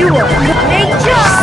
you are. Hey, Josh!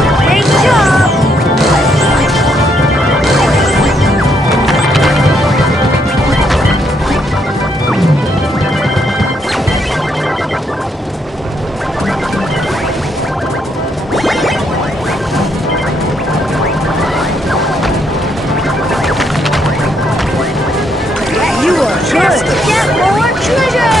chance to get more treasure!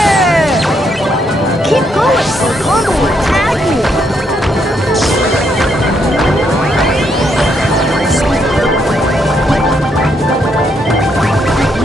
Keep going, or Combo will tag you!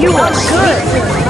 You are good!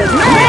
Let's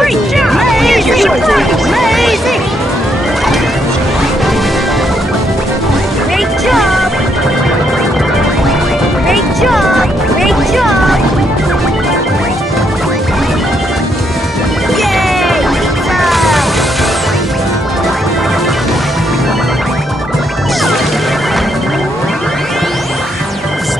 Great job! Amazing! Amazing!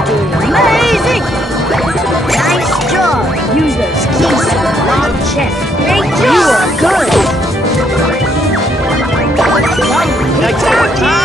Amazing! Nice job! Use those keys to unlock chests. Great job! You are good! Exactly!